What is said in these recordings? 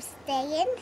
We're staying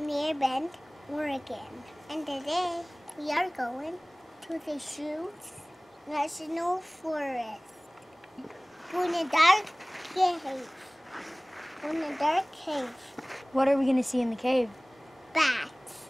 near Bend, Oregon. And today we are going to the Deschutes National Forest. Go in a dark cave. Go in a dark cave. What are we gonna see in the cave? Bats.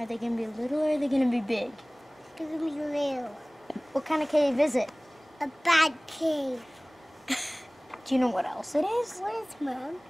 Are they gonna be little or are they gonna be big? They're gonna be little. What kind of cave is it? A bad cave. Do you know what else it is? What is mom?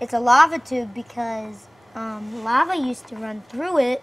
It's a lava tube because um, lava used to run through it,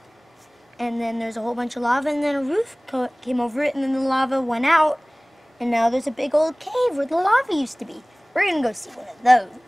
and then there's a whole bunch of lava, and then a roof co- came over it, and then the lava went out, and now there's a big old cave where the lava used to be. We're gonna go see one of those.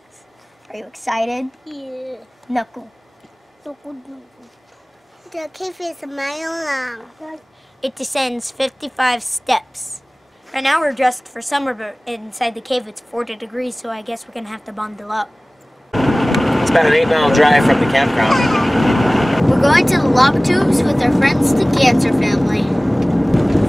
Are you excited? Yeah. Knuckle. The cave is a mile long. It descends 55 steps. Right now we're dressed for summer, but inside the cave it's 40 degrees, so I guess we're gonna have to bundle up. About an eight mile drive from the campground. We're going to the lava tubes with our friends, the Gantzer family,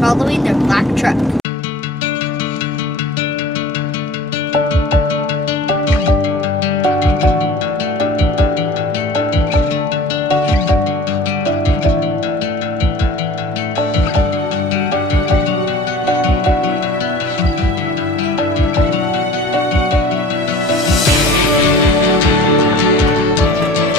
following their black truck.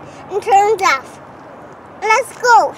On and turns off. Let's go.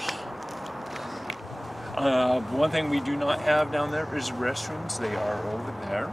Uh, one thing we do not have down there is restrooms. They are over there.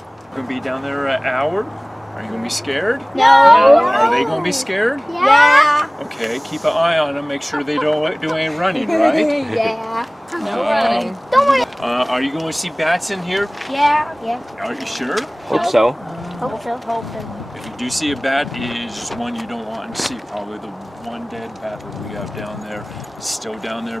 Gonna be down there an hour. Are you gonna be scared? No. Are they gonna be scared? Yeah. Okay, keep an eye on them. Make sure they don't do any running, right? Yeah. No running. Don't worry. Uh, are you going to see bats in here? Yeah. Yeah. Are you sure? Hope so. Hope so. Hope If you do see a bat, is one you don't want to see. Probably the one dead bat that we have down there is still down there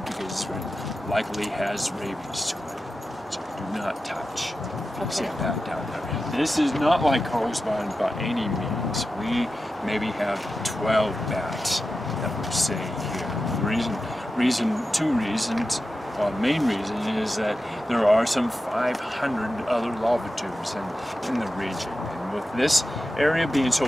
because it likely has rabies to it. So do not touch if you see a bat down there. This is not like Carlsbad by any means. We maybe have 12 bats that we're seeing here. The reason, reason, two reasons. Well, the main reason is that there are some 500 other lava tubes in, in the region. And with this area being so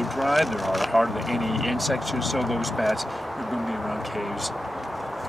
dry, there are hardly any insects, so those bats are going to be around caves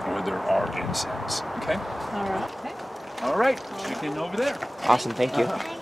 where there are insects. Okay? All right. Okay. All right, check in over there. Awesome, thank you. Uh-huh.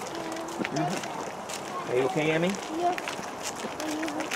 Are you okay, Emmy? Can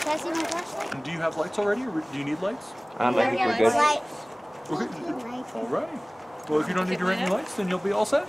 I see my flashlight? Do you have lights already, or do you need lights? Um, I think we're good. Lights. Okay. All right. Well, if you don't need to rent any lights, then you'll be all set.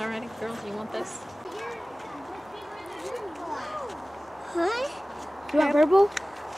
All righty, girls, you want this? Huh? You want purple?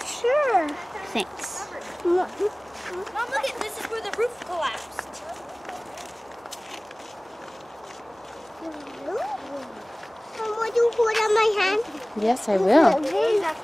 Sure. Thanks. Mom, Mom, look at this is where the roof collapsed. would you hold on my hand? Yes, I will. There's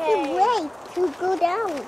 a way to go down.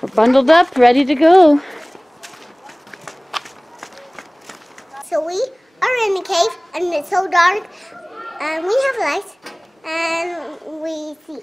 We're bundled up, ready to go. So we are in the cave and it's so dark and we have lights and we see.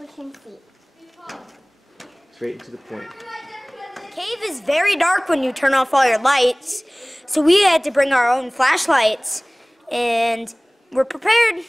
We can see. Straight to the point. Cave is very dark when you turn off all your lights, so we had to bring our own flashlights, and we're prepared.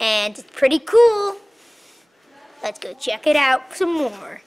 And it's pretty cool. Let's go check it out some more.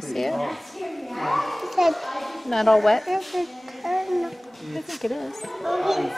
See it? It Not all wet? There's a turn. I think it is. It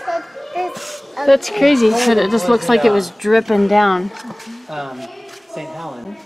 said there's a That's crazy that it just looks like it was dripping down. um, St. Helen.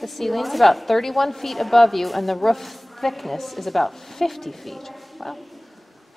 The ceiling's about 31 feet above you, and the roof thickness is about 50 feet. Wow.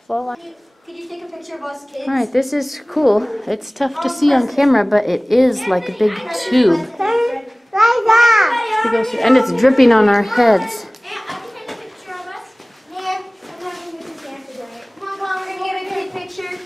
Flow line. Could you take a picture of us kids? All right, this is cool. It's tough to see on camera, but it is like a big tube. turn right It goes through- And it's dripping on our heads. I can take a picture of us. Man, I'm not going to get chance to do it. Come on, come on, we're going to get a kid picture.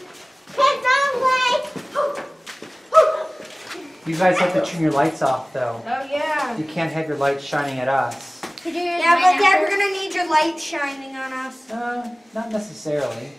Kids on way. You guys have to turn your lights off though. Oh, yeah. You can't have your lights shining at us. Yeah, but Dad, we're going to need your light shining on us. Uh, not necessarily.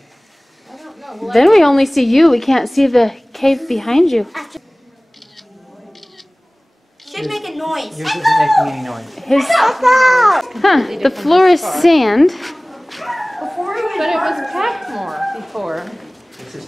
I don't know. Well, then we only see you. We can't see the cave behind you. should make a noise. Yours isn't making any noise. His, huh, the floor is sand. But it was packed more before.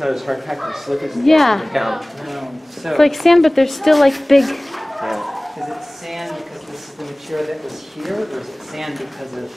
It's not as hard packed and slick as Yeah. down. No. So, It's like sand, but there's still like big. Yeah. is it sand because this is the material that was here, or is it sand because of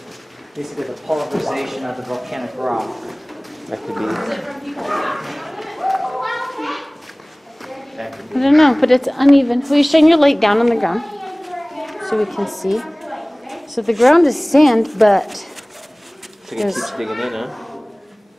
basically the pulverization of the volcanic rock? That could be. That could I don't know, but it's uneven. Will you shine your light down on the ground so we can see? So the ground is sand, but So it There's- keeps digging in, huh?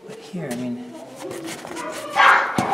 But here, I mean,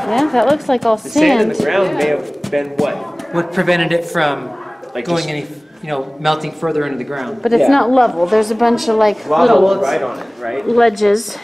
yeah, that looks like all The sand in sand. the ground may have been what? what prevented it from Like going just any, you know, melting further into the ground? But it's Yeah. not level. There's a bunch of like lava little right on it, right? ledges.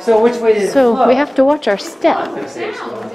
So which way did it flow? So we have to watch our step. I'm gonna say it's wrong.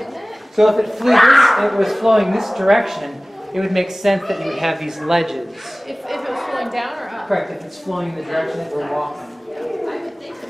So if it flew this, it was flowing this direction, it would make sense that you would have these ledges. If, if it was flowing down or up? Correct, if it's flowing in the direction that we're walking.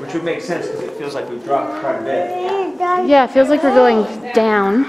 Which would make sense because it feels like we've dropped quite a bit. Yeah, it feels like we're going down.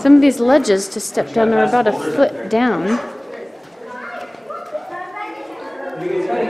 Some of these ledges to step down are about a foot down.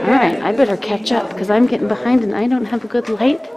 Alright, I better catch up because I'm getting behind and I don't have a good light.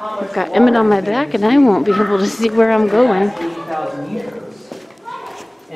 I've got Emmett on my back and I won't be able to see where I'm going.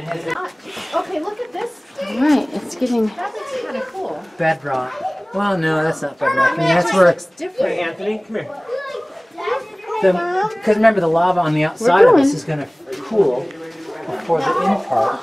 80,000 has it Okay, look at this. Alright, it's getting. That looks kind of cool. bedrock? Well, no, that's not bedrock. I mean, that's where it's, Hey, Anthony, come here. because remember the lava on the outside of this is going to cool before the in part.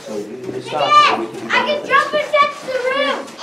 So you need to stop so we can I can jump and touch the roof.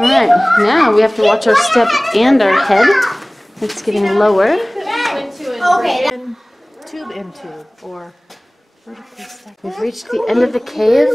Alright, now we have to watch our step and our head. It's getting lower. Okay. tube into or We've reached the end of the cave.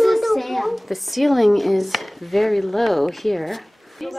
The ceiling is very low here.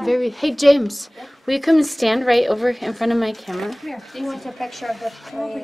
Very. Hey James, will you come and stand right over in front of my camera? Here, You want a picture of the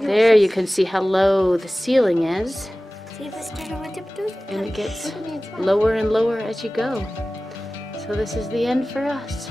There you can see how low the ceiling is, See this kind of what and it gets lower and lower as you go. So this is the end for us.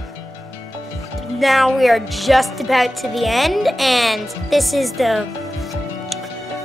Now we are just about to the end, and this is the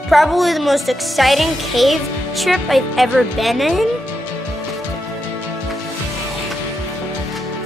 probably the most exciting cave trip I've ever been in.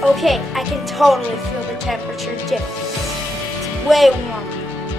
Okay, I can totally feel the temperature dip. It's way warm,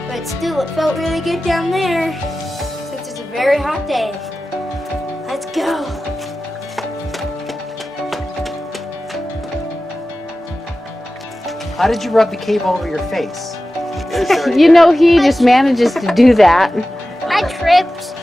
but still, it felt really good down there since it's a very hot day. Let's go. How did you rub the cave all over your face? You know he just manages to do that. I tripped.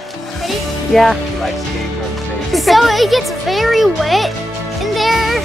Yeah. He likes caves face. So it gets very wet in there.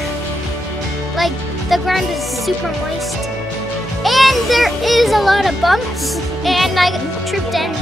Like the ground is super moist. And there is a lot of bumps. And I tripped and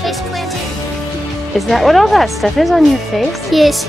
face planted. Is that what all that stuff is on your face? Yes.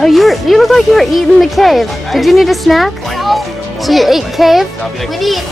Oh, you were, you look like you were eating the cave. Did you need a snack? Wind him up even more. So you ate cave? I'll be like, We need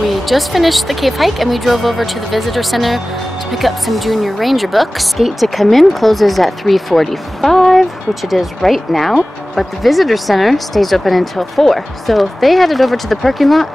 We just finished the cave hike and we drove over to the visitor center to pick up some junior ranger books. Gate to come in closes at 3:45, which it is right now, but the visitor center stays open until 4. So they headed over to the parking lot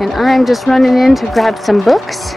and I'm just running in to grab some books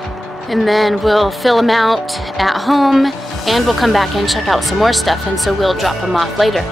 and then we'll fill them out at home and we'll come back and check out some more stuff and so we'll drop them off later.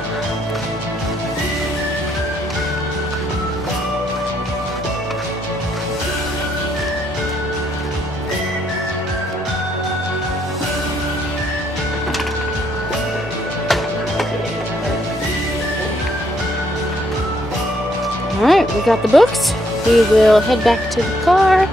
We got the books. We will head back to the car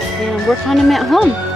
and work on them at home.